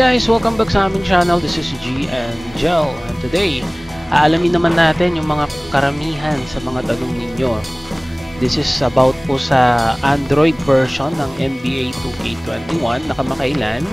Guys! Welcome back sa aming channel. This is G and Gel. And today, aalamin naman natin yung mga karamihan sa mga tanong ninyo. This is about po sa Android version ng NBA 2K21 na kamakailan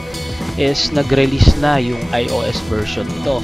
is nag-release na yung iOS version nito.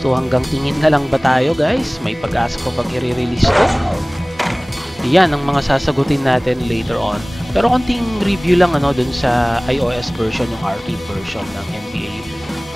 So hanggang tingin na lang ba tayo guys? May pag-asa pa pag i-release to? Yan ang mga sasagutin natin later on. Pero konting review lang ano dun sa iOS version, yung arcade version ng NBA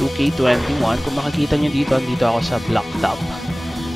2K21. Kung makikita nyo dito, dito ako sa black top.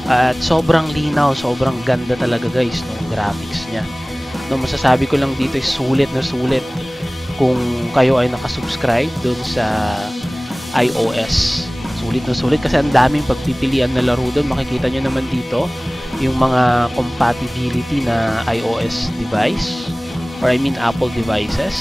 At sobrang linaw, sobrang ganda talaga guys ng graphics niya. No, masasabi ko lang dito is sulit na sulit kung kayo ay nakasubscribe dun sa iOS. Sulit na sulit kasi ang daming pagpipilian na laro doon. Makikita nyo naman dito yung mga compatibility na iOS device or I mean Apple devices.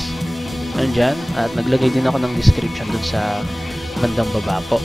Nandyan. At naglagay din ako ng description dun sa bandang baba po.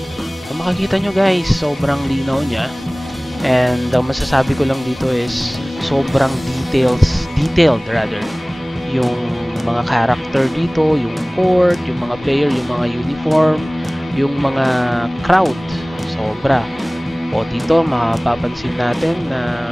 Kung makikita nyo guys sobrang linaw niya. And ang masasabi ko lang dito is sobrang details detailed rather yung mga character dito yung port, yung mga player, yung mga uniform yung mga crowd. Sobra. O dito mapapansin natin na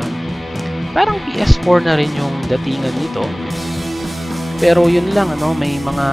parang PS4 na rin yung datingan nito pero yun lang, ano, may mga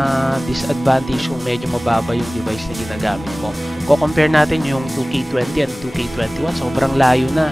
disadvantage kung medyo mababa yung device na ginagamit mo. Kung compare natin yung 2K20 and 2K21, sobrang layo na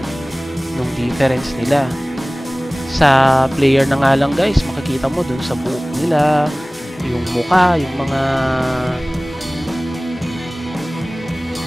nung difference nila. Sa player na nga lang guys, makikita mo dun sa buhok nila, yung muka, yung mga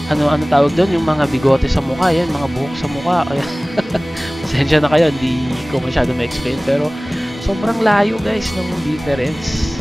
ano ano tawag doon yung mga bigote sa mukha yan mga buhok sa mukha kaya pasensya na kayo hindi ko masyado ma-explain pero sobrang layo guys ng difference.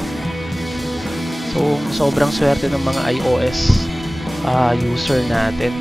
So sobrang swerte ng mga iOS uh, user natin.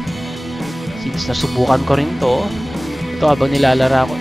Since nasubukan ko rin to ito habang nilalaro ko,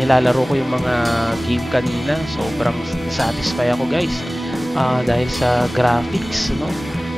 nilalaro ko yung mga game kanina sobrang satisfy ako guys. Uh, dahil sa graphics no?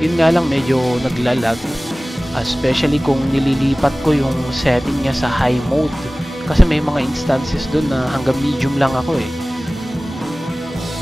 Yun nga lang medyo naglalag. Especially kung nililipat ko yung setting niya sa high mode. Kasi may mga instances dun na hanggang medium lang ako eh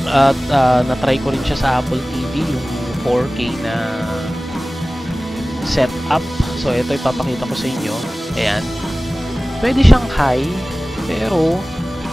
at uh, na-try ko rin siya sa Apple TV yung 4K na setup. So ito ipapakita ko sa inyo. Ayan. Pwede siyang high pero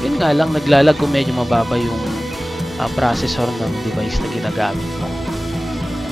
yun nga lang naglalag kung medyo mababa yung uh, processor ng device na ginagamit mo.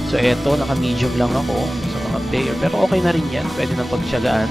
So eto naka medium lang ako sa mga player pero okay na rin yan pwede nang pagtsagaan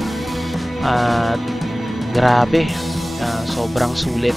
at grabe uh, sobrang sulit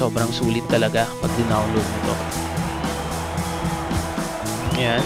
sobrang sulit talaga pag dinownload mo to yan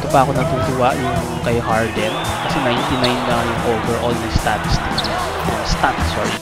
ito pa ako natutuwa yung kay Harden. Kasi 99 na yung overall na niya uh, stats sorry.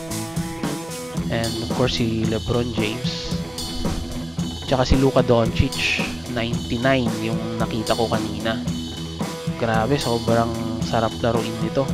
And of course si Lebron James. Tsaka si Luka Doncic 99 yung nakita ko kanina. Grabe sobrang sarap laruin nito.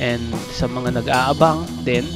And sa mga nag-aabang din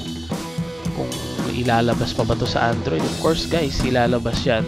kung ilalabas pa ba to sa Android of course guys ilalabas yan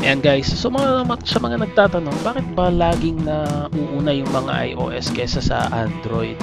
Ayan guys, so mga, sa mga nagtatanong, bakit ba laging na uuna yung mga iOS kesa sa Android?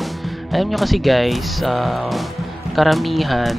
Alam nyo kasi guys, uh, karamihan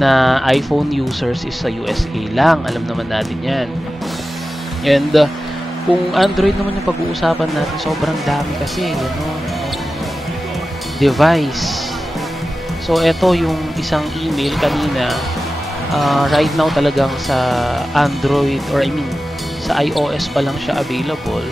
na iPhone users is sa USA lang. Alam naman natin yan. And uh, kung Android naman yung pag-uusapan natin, sobrang dami kasi, ano, device. So, ito yung isang email kanina uh, right now talagang sa Android or I mean sa iOS pa lang siya available.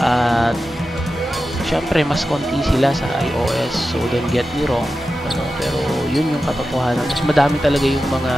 At syempre mas konti sila sa iOS so don't get me wrong ano, pero yun yung katotohanan. Mas madami talaga yung mga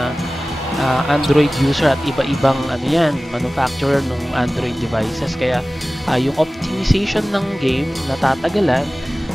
uh, Android user at iba-ibang ano yan manufacturer ng Android devices. Kaya uh, yung optimization ng game natatagalan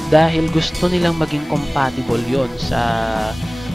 dahil gusto nilang maging compatible yon sa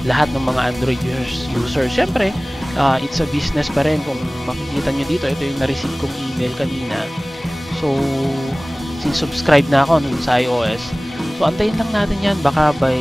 lahat ng mga Android users. users. Siyempre, uh, it's a business pa rin. Kung makikita nyo dito, ito yung na-receive kong email kanina. So, since subscribe na ako nun sa iOS, so antayin lang natin yan. Baka by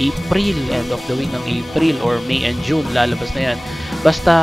April, end of the week ng April or May and June, lalabas na yan. Basta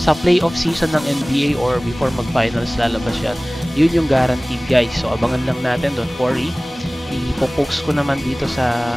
sa playoff season ng NBA or before mag-finals lalabas yan. Yun yung guaranteed guys. So abangan lang natin, don't worry. Ipopost ko naman dito sa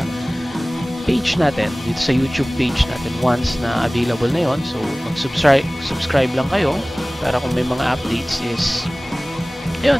page natin, dito sa YouTube page natin once na available na yon So, mag-subscribe subscribe lang kayo para kung may mga updates is yun,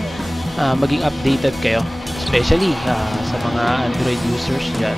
ah, maging updated kayo. Especially ah, sa mga Android users dyan.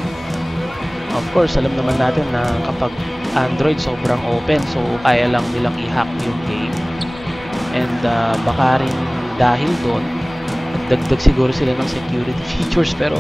Of course, alam naman natin na kapag Android sobrang open so kaya lang nilang i-hack yung game. And ah, baka rin dahil doon dagdag siguro sila ng security features pero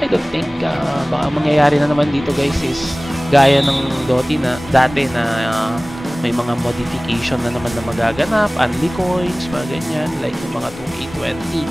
I don't think ah, baka mangyayari na naman dito guys is gaya ng doti na dati na ah, may mga modification na naman na magaganap, unli coins, mga ganyan, like yung mga 2K20.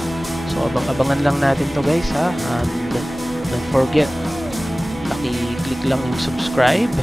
So, abang-abangan lang natin to guys ha. And don't forget, paki-click lang yung subscribe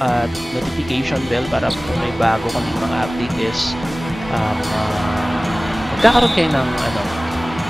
at notification bell para kung may bago kami mga update is um, uh, magkakaroon kayo ng ano,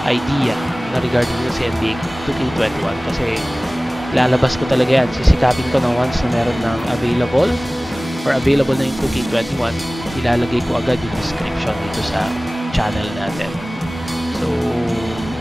idea na regarding sa NBA 2K21 kasi lalabas ko talaga yan. Sisikapin ko na once na meron ng available or available na yung 2K21, ilalagay ko agad yung description dito sa channel natin. So,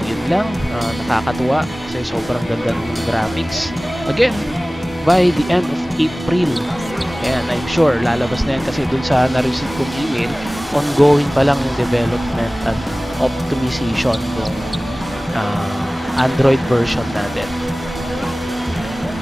yun lang. Uh, nakakatuwa kasi sobrang ganda ng graphics. Again, by the end of April, ayan, I'm sure lalabas na yan kasi dun sa na-receive kong email, ongoing pa lang yung development at optimization ng uh, Android version natin.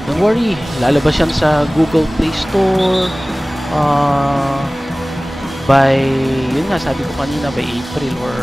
Don't worry, lalabas yan sa Google Play Store, uh, by yun nga sabi ko kanina by April or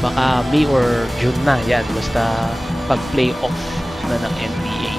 baka May or June na yan basta pag playoff na ng NBA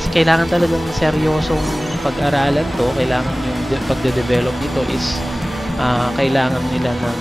kasi kailangan talagang seryosong pag-aralan to kailangan yung de- pagde-develop nito is uh, kailangan nila ng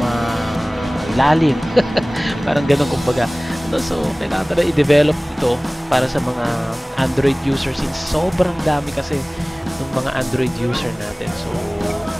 malalim parang ganun kumbaga no? so kailangan talaga i-develop ito para sa mga Android users since sobrang dami kasi ng mga Android user natin. So,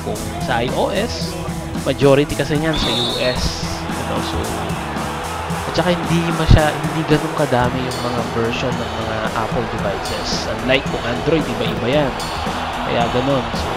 kung sa iOS, majority kasi niyan sa US. You know, so, at saka hindi masya, hindi ganun kadami yung mga version ng mga Apple devices. Unlike kung Android, iba-iba yan. Kaya ganun. So,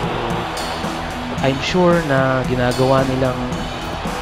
I'm sure na ginagawa nilang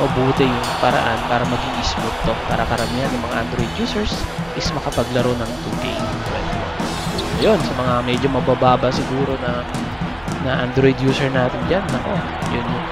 mabuti yung paraan para maging smooth to para karamihan ng mga Android users is makapaglaro ng 2K21 yun, sa mga medyo mabababa siguro na na Android user natin dyan, nako, yun yung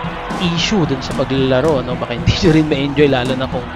issue dun sa paglalaro, no? Baka hindi nyo rin ma-enjoy, lalo na kung,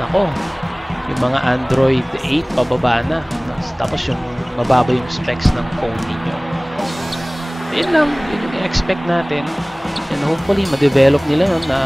nako, yung mga Android 8 pababa na. Tapos yung mababa yung specs ng phone ninyo. Yun lang, yun yung expect natin. And hopefully, ma-develop nila na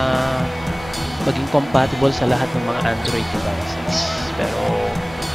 maging compatible sa lahat ng mga Android devices. Pero,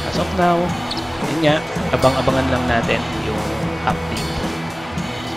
as of now, yun nga, abang-abangan lang natin yung update.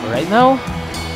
So right now,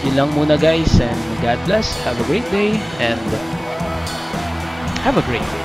yun lang muna guys and God bless, have a great day and have a great day.